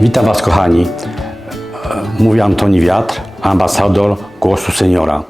Witam Was kochani. Mówi Antoni Wiatr, ambasador Głosu Seniora.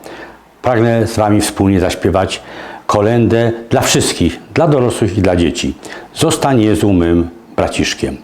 Pragnę z Wami wspólnie zaśpiewać kolendę dla wszystkich, dla dorosłych i dla dzieci. Zostań Jezu mym braciszkiem.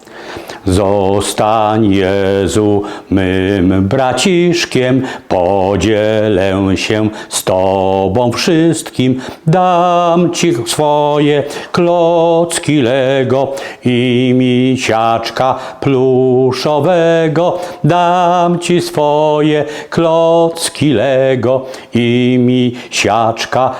Zostań Jezu mym braciszkiem, podzielę się z Tobą wszystkim. Dam Ci swoje klocki Lego i misiaczka pluszowego. Dam Ci swoje klocki Lego i misiaczka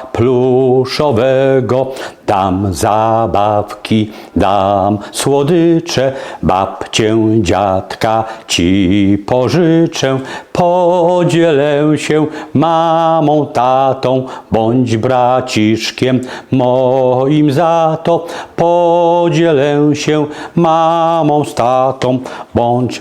pluszowego. Dam zabawki, dam słodycze, babcię, dziadka ci pożyczę. Podzielę się mamą, tatą, bądź braciszkiem moim za to. Podzielę się mamą z tatą, bądź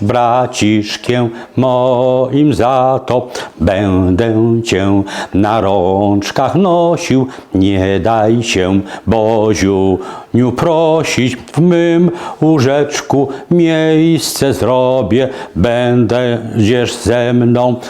braciszkiem moim za to. Będę cię na rączkach nosił, nie daj się Boziuniu prosić. W mym łóżeczku miejsce zrobię, będziesz ze mną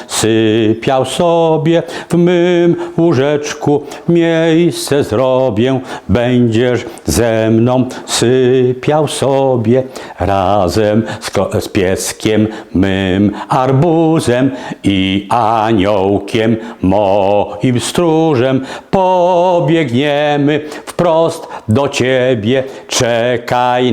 sypiał sobie. W mym łóżeczku miejsce zrobię, będziesz ze mną sypiał sobie. Razem z, z pieskiem mym arbuzem i aniołkiem moim stróżem pobiegniemy wprost do Ciebie. Czekaj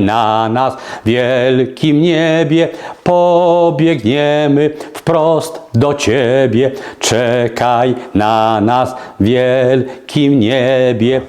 na nas w wielkim niebie. Pobiegniemy wprost do Ciebie. Czekaj na nas w wielkim niebie.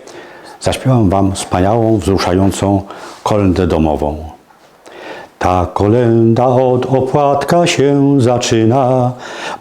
Zaśpiewam Wam wspaniałą, wzruszającą kolendę domową. Ta kolenda od opłatka się zaczyna,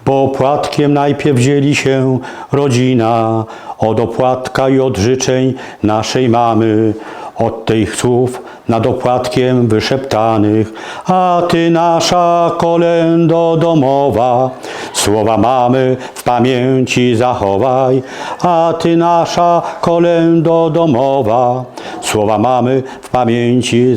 bo opłatkiem najpierw wzięli się rodzina. Od opłatka i od życzeń naszej mamy, od tych słów nad opłatkiem wyszeptanych. A Ty nasza kolendo domowa, słowa mamy w pamięci zachowaj. A Ty nasza kolendo domowa, słowa mamy w pamięci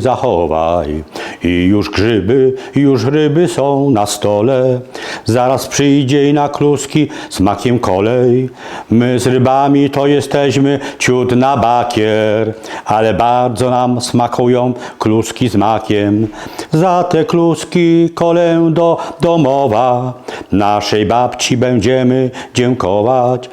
zachowaj. I już grzyby, już ryby są na stole. Zaraz przyjdzie i na kluski z makiem kolej. My z rybami to jesteśmy ciut na bakier, ale bardzo nam smakują kluski z makiem. Za te kluski kolędo domowa, naszej babci będziemy dziękować.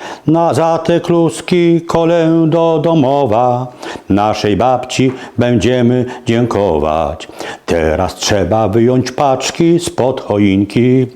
Na, za te kluski kolędo domowa, naszej babci będziemy dziękować. Teraz trzeba wyjąć paczki spod choinki,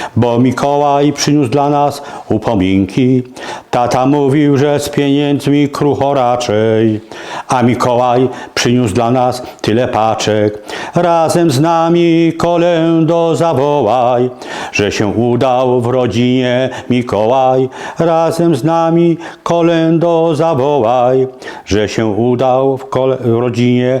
bo Mikołaj przyniósł dla nas upominki. Tata mówił, że z pieniędzmi krucho raczej, a Mikołaj przyniósł dla nas tyle paczek. Razem z nami kolędo zawołaj, że się udał w rodzinie Mikołaj. Razem z nami kolędo zawołaj, że się udał w, w rodzinie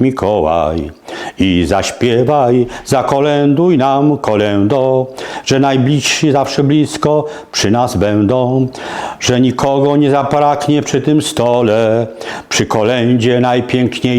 Mikołaj. I zaśpiewaj, zakolęduj nam kolędo, że najbliżsi zawsze blisko przy nas będą, że nikogo nie zabraknie przy tym stole, przy kolędzie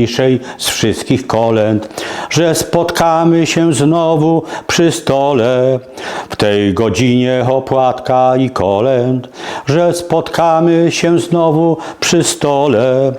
najpiękniejszej z wszystkich kolęd, że spotkamy się znowu przy stole, w tej godzinie opłatka i kolęd, że spotkamy się znowu przy stole,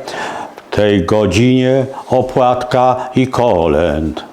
w tej godzinie opłatka i kolęd.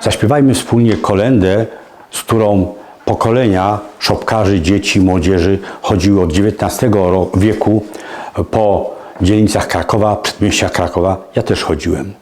Zaśpiewajmy wspólnie kolendę, z którą pokolenia szopkarzy, dzieci, młodzieży chodziły od XIX wieku po dzielnicach Krakowa, przedmieściach Krakowa. Ja też chodziłem.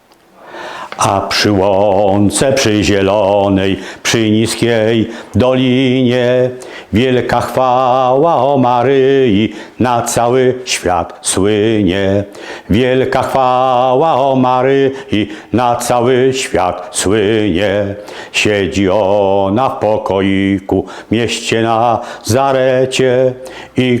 A przy łące, przy zielonej, przy niskiej dolinie Wielka chwała o Maryi na cały świat słynie. Wielka chwała o Maryi na cały świat słynie. Siedzi ona w pokoiku, mieście na Zarecie i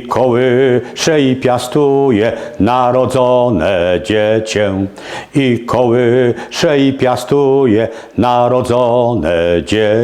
kołysze i piastuje narodzone dziecię. I kołysze i piastuje narodzone dziecię.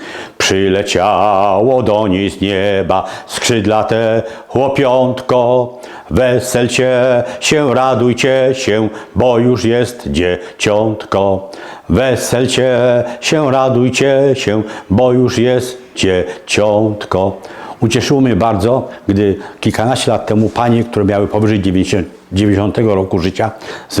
Przyleciało do niej z nieba skrzydlate chłopiątko. Weselcie się, radujcie się, bo już jest dzieciątko. Weselcie się, radujcie się, bo już jest dzieciątko. Ucieszyło mnie bardzo, gdy kilkanaście lat temu panie, które miały powyżej 90, 90 roku życia z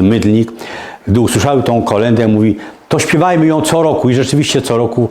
Mydlnik, gdy usłyszały tą kolendę, mówi, to śpiewajmy ją co roku. I rzeczywiście co roku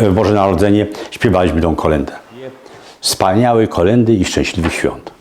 w Boże Narodzenie śpiewaliśmy tą kolendę. Wspaniałe kolendy i szczęśliwych świąt.